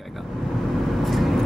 Okay, go.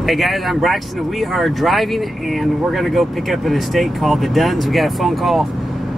Hey guys, I'm Braxton. We are driving and we're going to go pick up an estate called the Dunns. We got a phone call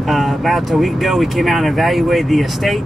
uh, about a week ago. We came out and evaluated the estate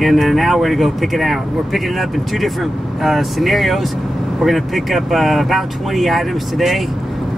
and uh, now we're going to go pick it out. We're picking it up in two different uh, scenarios. We're going to pick up uh, about 20 items today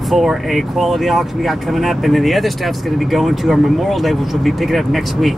for a quality auction we got coming up and then the other stuff's going to be going to our Memorial Day which we'll be picking up next week.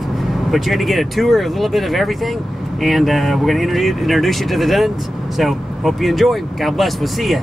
But you're going to get a tour, a little bit of everything and uh, we're going to introduce, introduce you to the Dunns. So hope you enjoy. God bless. We'll see you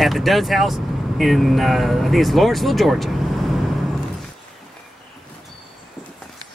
at the Dunns house in, uh, I think it's Lawrenceville, Georgia.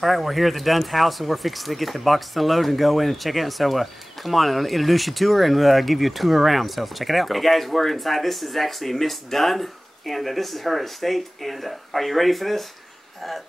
All right, we're here at the Dunn's house and we're fixing to get the boxes unloaded and go in and check it out. So uh, come on, I'll introduce you to her and uh, give you a tour around. So check it out. Go. Hey guys, we're inside. This is actually Miss Dunn and uh, this is her estate. And uh, are you ready for this?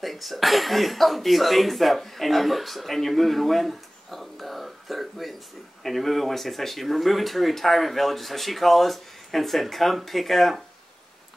Think so. you you so. think so? And I you're, so. and you're moving when? On uh, third Wednesday. and you're moving Wednesday. So she's moving to a retirement village. So she called us and said, come pick up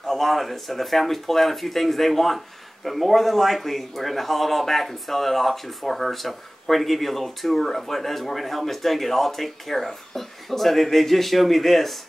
a lot of it. So the families pulled out a few things they want. But more than likely, we're going to haul it all back and sell it at auction for her. So we're going to give you a little tour of what it does. And we're going to help Miss Dunn get it all taken care of. so they, they just showed me this.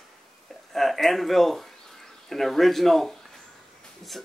Uh, Anvil, an original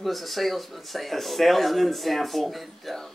was a salesman sample. A salesman sample. Mid um,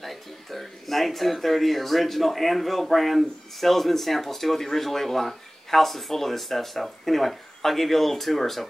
1930s. 1930 original Anvil brand salesman sample, still with the original label on it. House is full of this stuff. So anyway, I'll give you a little tour. So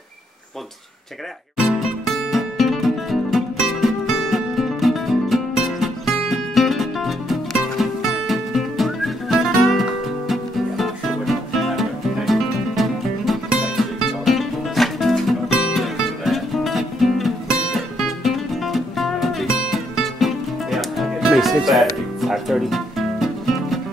we'll check it out.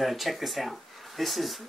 Uh, check this out. This is,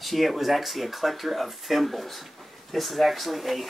she was actually a collector of thimbles. This is actually a,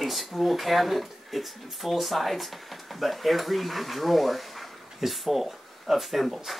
a spool cabinet. It's full size, but every drawer is full of thimbles.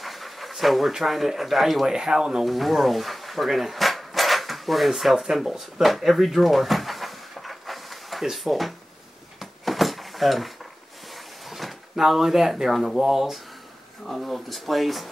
So we're trying to evaluate how in the world we're gonna we're gonna sell thimbles. But every drawer is full. Um, not only that, they're on the walls, on little displays.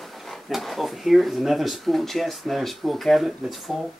Now over here is another spool chest, another spool cabinet that's full.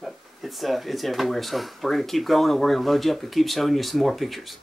But it's uh, it's everywhere. So we're gonna keep going, and we're gonna load you up and keep showing you some more pictures.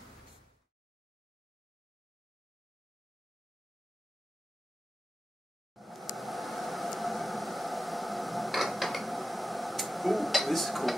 Ooh, this is cool.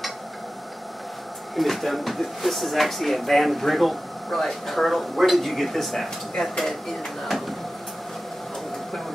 It, um, this is actually a Van Briggle Right. turtle. Where did you get this at? Got that in, um,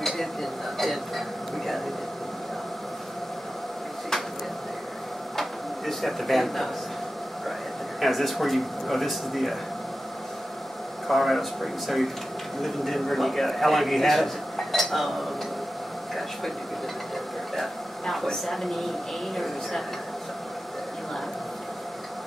we lived in uh, Denver. We got it in, uh, let me see, Denver. This at the Van. No, Right there. Now, is this where you? Oh, this is the uh, Colorado Springs. So you live in Denver. And you got how long have you had it? Um, gosh, when did we live in Denver? About About What? seventy-eight or seven, something like eleven.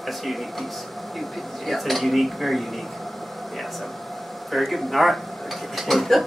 That's a unique piece. that. New pieces, yeah. It's a unique, very unique. Yeah. So very good. All right.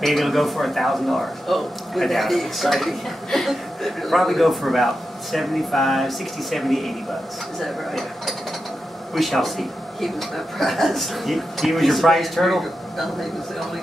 Maybe it'll go for a thousand dollars. Oh, I would doubt that be it. exciting? Probably go for about 75, 60, 70, 80 bucks. Is that right? Yeah. We shall see. He was my prize. He, he was your He's prize turtle. No, he was the only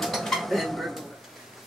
Van.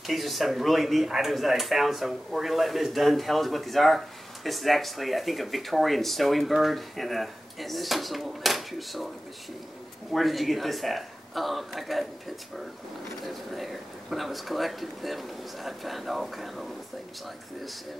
These are some really neat items that I found, so we're going to let Ms. Dunn tell us what these are. This is actually, I think, a Victorian sewing bird. And a, And this is a little miniature sewing machine. where did you get And, uh, this at? Um, I got it in Pittsburgh when we were living there. When I was collecting thimbles, I'd find all kind of little things like this in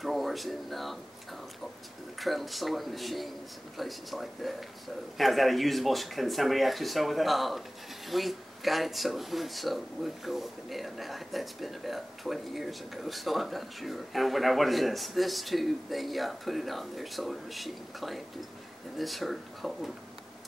drawers in um, uh, the treadle sewing machines and places like that. So Now, is that a usable? Can somebody actually sew with that? uh, we got it so it would so it would go up and down. Now that's been about 20 years ago, so I'm not sure. and what, now what is And this? This too, they uh, put it on their sewing machine, clamped it, and this held, hold,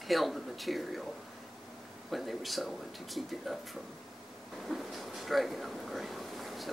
held the material when they were sewing to keep it up from dragging on the ground. So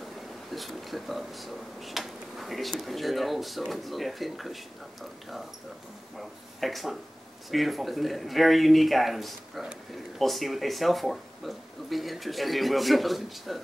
this would clip on the sewing machine. I guess you put And your then the yeah, whole sewing little yeah. pin cushion up on top. Uh, Well, excellent. so Beautiful. put Very unique items. Right. We'll see what they sell for. Well, it'll be interesting. It will be sewing stuff.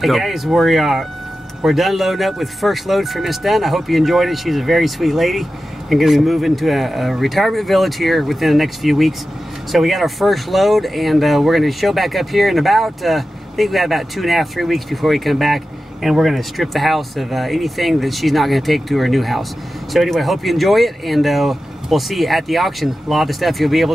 Hey guys, we're uh, we're done loading up with first load for Miss Dunn. I hope you enjoyed it. She's a very sweet lady and going to be moving to a, a retirement village here within the next few weeks. So we got our first load, and uh, we're going to show back up here in about uh, I think we got about two and a half, three weeks before we come back, and we're going to strip the house of uh, anything that she's not going to take to her new house. So anyway, hope you enjoy it, and uh, we'll see you at the auction. A lot of the stuff you'll be able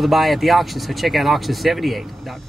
to buy at the auction. So check out auction78.com.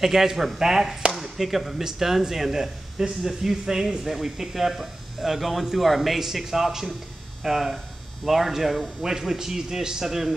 Hey guys, we're back from the pickup of Miss Dunn's, and uh, this is a few things that we picked up uh, going through our May 6 auction. Uh, large uh, Wedgwood cheese dish, southern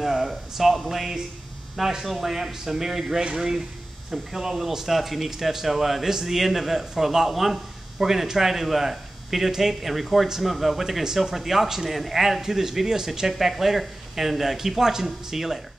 salt glaze, nice little lamp, some Mary Gregory, some killer little stuff, unique stuff. So uh, this is the end of it for lot one. We're going to try to uh, videotape and record some of uh, what they're going to sell for at the auction and add it to this video. So check back later and uh, keep watching. See you later.